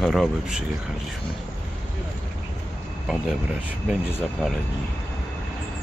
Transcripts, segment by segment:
choroby przyjechaliśmy odebrać. Będzie za parę dni.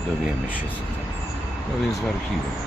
Dowiemy się co tam. To jest w archiwum.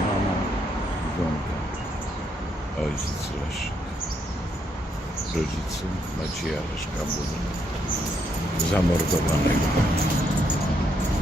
Mama, Iwonka, ojciec Leszek. Rodzice Macieja Leszka Budy, zamordowanego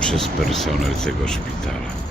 przez personel tego szpitala.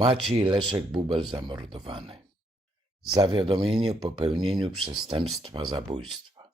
Maciej Leszek Bubel zamordowany. Zawiadomienie o popełnieniu przestępstwa zabójstwa.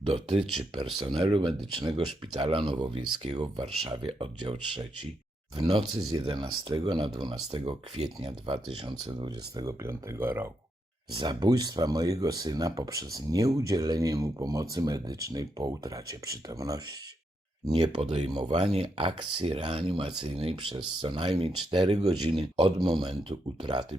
Dotyczy personelu medycznego Szpitala Nowowiejskiego w Warszawie, oddział trzeci, w nocy z 11 na 12 kwietnia 2025 roku. Zabójstwa mojego syna poprzez nieudzielenie mu pomocy medycznej po utracie przytomności niepodejmowanie akcji reanimacyjnej przez co najmniej 4 godziny od momentu utraty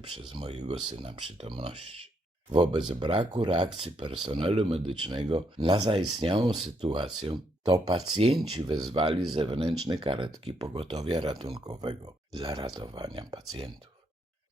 przez mojego syna przytomności. Wobec braku reakcji personelu medycznego na zaistniałą sytuację, to pacjenci wezwali zewnętrzne karetki pogotowia ratunkowego dla ratowania pacjentów.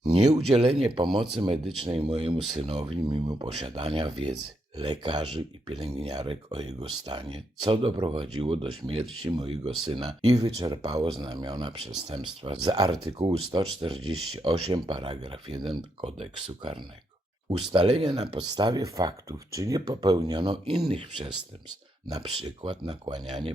Nieudzielenie pomocy medycznej mojemu synowi mimo posiadania wiedzy lekarzy i pielęgniarek o jego stanie, co doprowadziło do śmierci mojego syna i wyczerpało znamiona przestępstwa z artykułu 148 paragraf 1 kodeksu karnego. Ustalenia na podstawie faktów, czy nie popełniono innych przestępstw, na przykład nakłanianie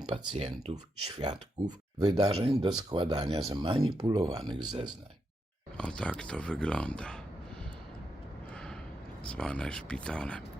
pacjentów, świadków, wydarzeń do składania zmanipulowanych zeznań. O tak to wygląda. Zwane szpitalem,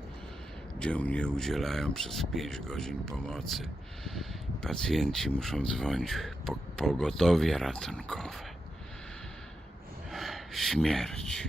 gdzie mnie udzielają przez 5 godzin pomocy. Pacjenci muszą dzwonić po pogotowie ratunkowe. Śmierć,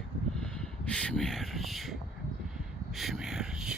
śmierć, śmierć.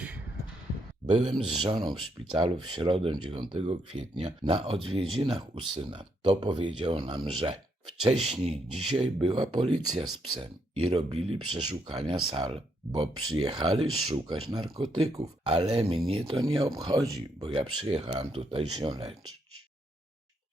Byłem z żoną w szpitalu w środę 9 kwietnia na odwiedzinach u syna. To powiedział nam, że wcześniej dzisiaj była policja z psem i robili przeszukania sal, bo przyjechali szukać narkotyków, ale mnie to nie obchodzi, bo ja przyjechałem tutaj się leczyć.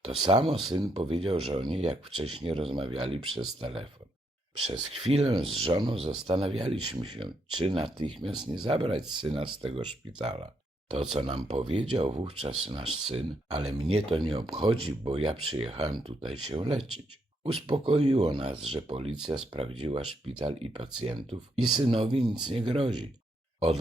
To samo syn powiedział żonie, jak wcześniej rozmawiali przez telefon. Przez chwilę z żoną zastanawialiśmy się, czy natychmiast nie zabrać syna z tego szpitala. To, co nam powiedział wówczas nasz syn, ale mnie to nie obchodzi, bo ja przyjechałem tutaj się leczyć. Uspokoiło nas, że policja sprawdziła szpital i pacjentów i synowi nic nie grozi. Od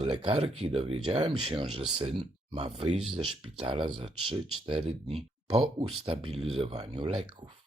lekarki dowiedziałem się, że syn ma wyjść ze szpitala za 3-4 dni po ustabilizowaniu leków.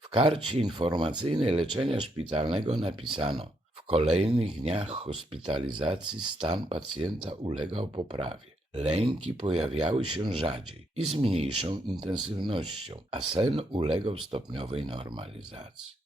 W karcie informacyjnej leczenia szpitalnego napisano: W kolejnych dniach hospitalizacji stan pacjenta ulegał poprawie. Lęki pojawiały się rzadziej i z mniejszą intensywnością, a sen ulegał stopniowej normalizacji.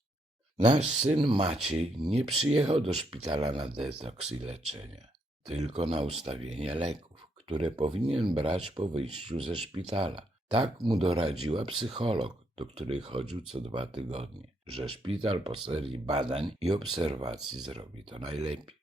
Nasz syn Maciej nie przyjechał do szpitala na detoks i leczenie, tylko na ustawienie leków, które powinien brać po wyjściu ze szpitala. Tak mu doradziła psycholog, do której chodził co dwa tygodnie, że szpital po serii badań i obserwacji zrobi to najlepiej.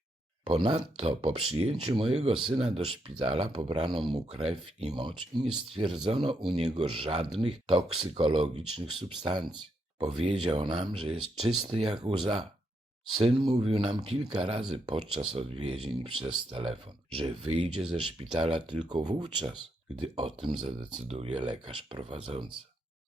Ponadto po przyjęciu mojego syna do szpitala pobrano mu krew i mocz i nie stwierdzono u niego żadnych toksykologicznych substancji. Powiedział nam, że jest czysty jak łza. Syn mówił nam kilka razy podczas odwiedzin przez telefon, że wyjdzie ze szpitala tylko wówczas, gdy o tym zadecyduje lekarz prowadzący.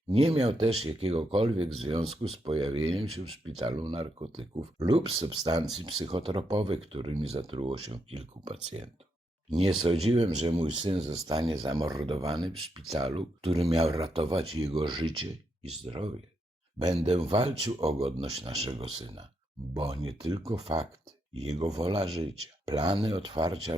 Nie miał też jakiegokolwiek związku z pojawieniem się w szpitalu narkotyków lub substancji psychotropowych, którymi zatruło się kilku pacjentów. Nie sądziłem, że mój syn zostanie zamordowany w szpitalu, który miał ratować jego życie i zdrowie. Będę walczył o godność naszego syna, bo nie tylko fakty, jego wola życia, plany otwarcia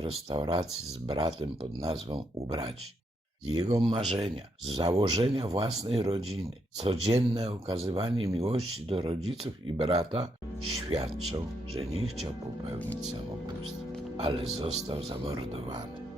restauracji z bratem pod nazwą Ubraci, jego marzenia, założenia własnej rodziny, codzienne okazywanie miłości do rodziców i brata świadczą, że nie chciał popełnić samobójstwa, ale został zamordowany.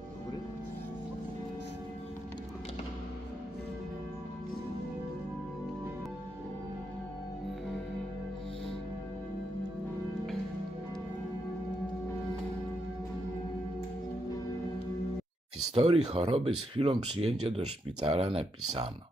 Historii choroby z chwilą przyjęcia do szpitala napisano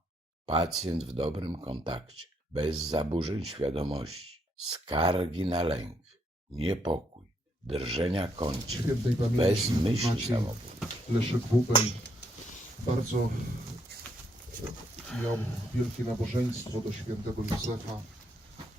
pacjent w dobrym kontakcie, bez zaburzeń świadomości, skargi na lęk, niepokój, drżenia kończyn, bez myśli Maciej samobójczej. Leszek Bubel bardzo miał wielkie nabożeństwo do świętego Józefa.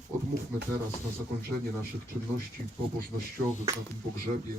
Odmówmy teraz na zakończenie naszych czynności pobożnościowych na tym pogrzebie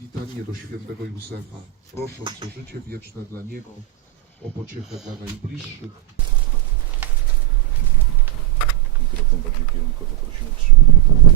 litanię do świętego Józefa, prosząc o życie wieczne dla Niego, o pociechę dla najbliższych, Mikrofon bardziej kierunkowo prosimy trzymać.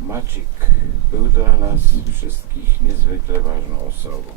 Maciek był dla nas wszystkich niezwykle ważną osobą.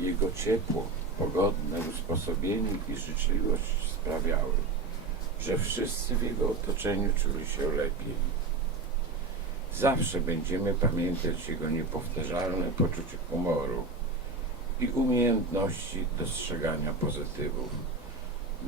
Jego ciepło, pogodne usposobienie i życzliwość sprawiały, że wszyscy w jego otoczeniu czuli się lepiej. Zawsze będziemy pamiętać jego niepowtarzalne poczucie humoru i umiejętności dostrzegania pozytywów,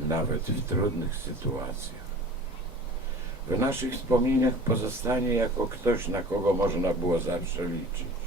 nawet w trudnych sytuacjach. W naszych wspomnieniach pozostanie jako ktoś, na kogo można było zawsze liczyć.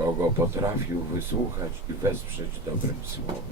Kogo potrafił wysłuchać i wesprzeć dobrym słowem.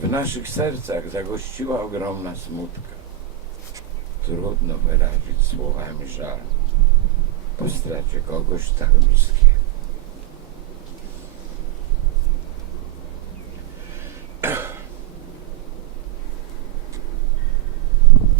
W naszych sercach zagościła ogromna smutka. Trudno wyrazić słowami żal po stracie kogoś tak bliskiego.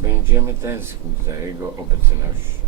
Będziemy tęsknić za Jego obecnością,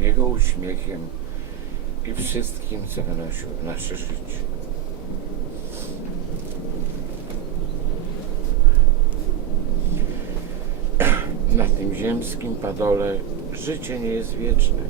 Jego uśmiechem i wszystkim, co wnosił w nasze życie. Na tym ziemskim padole życie nie jest wieczne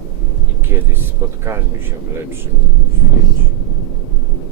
i kiedyś spotkamy się w lepszym świecie.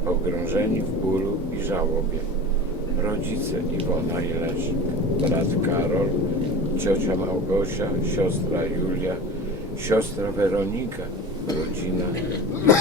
Pogrążeni w bólu i żałobie, rodzice Iwona i Leszek, brat Karol, ciocia Małgosia, siostra Julia, siostra Weronika, rodzina i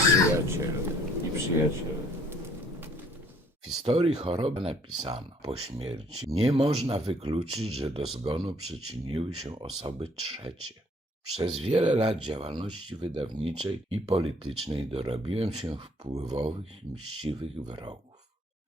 przyjaciele. I przyjaciele. W historii choroby napisano po śmierci nie można wykluczyć, że do zgonu przyczyniły się osoby trzecie. Przez wiele lat działalności wydawniczej i politycznej dorobiłem się wpływowych mściwych wrogów.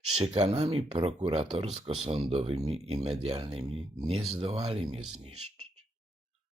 Szykanami prokuratorsko-sądowymi i medialnymi nie zdołali mnie zniszczyć.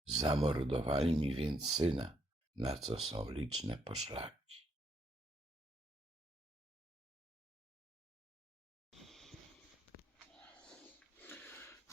Zamordowali mi więc syna, na co są liczne poszlaki.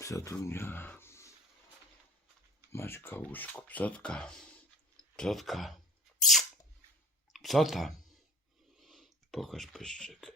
Psotunia. Maćka łóżku. Psotka. Psotka. Psota. Pokaż pyszczyk.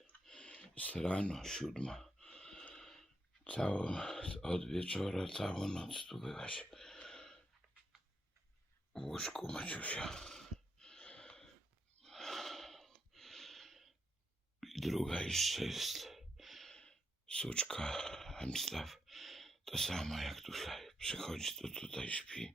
Jest rano, siódma. Całą, od wieczora, całą noc tu byłaś. Łóżku Maciusia. I druga jeszcze jest. Suczka Amstaw. To samo jak tutaj przychodzi, to tutaj śpi.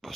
Po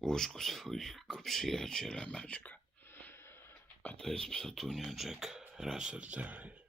łóżku swojego przyjaciela Maćka. A to jest psotunia Jack Russell Terrier.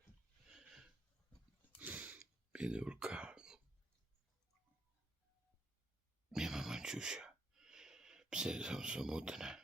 Biedulka. Nie ma Maciusia. Psy są smutne.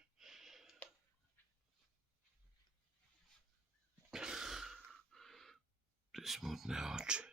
Te smutne oczy.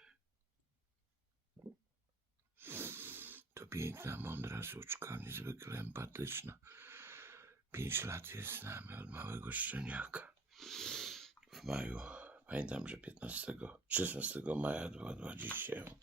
To piękna, mądra suczka, niezwykle empatyczna. Pięć lat jest z nami od małego szczeniaka. W maju, pamiętam, że 15, 16 maja 2020 ją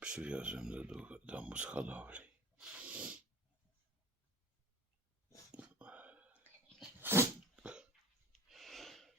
przywiozłem do domu z hodowli.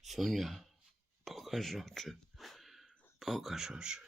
Sunia, pokaż oczy. Pokaż oczy.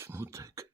Smutek.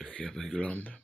Jak ja wyglądam?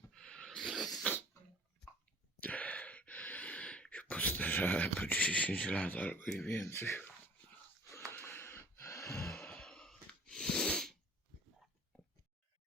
Się postarzałem po 10 lat albo i więcej.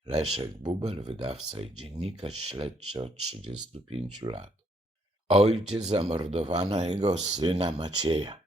Leszek Bubel, wydawca i dziennikarz śledczy od 35 lat. Ojciec zamordowano jego syna Macieja.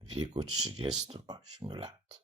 w wieku 38 lat.